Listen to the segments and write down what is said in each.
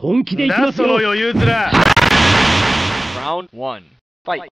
本気でいきますよその余裕面 Round one. Fight.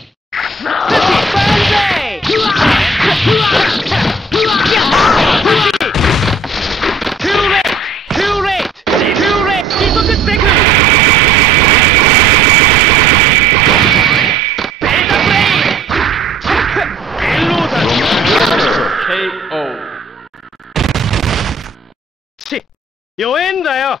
弱えんだよ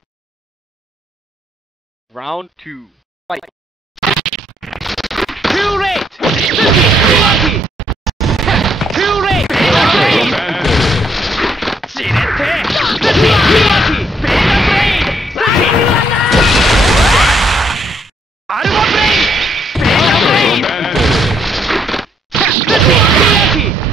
Round two. Fight.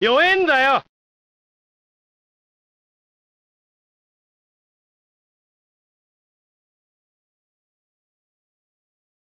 し弱えんだよ。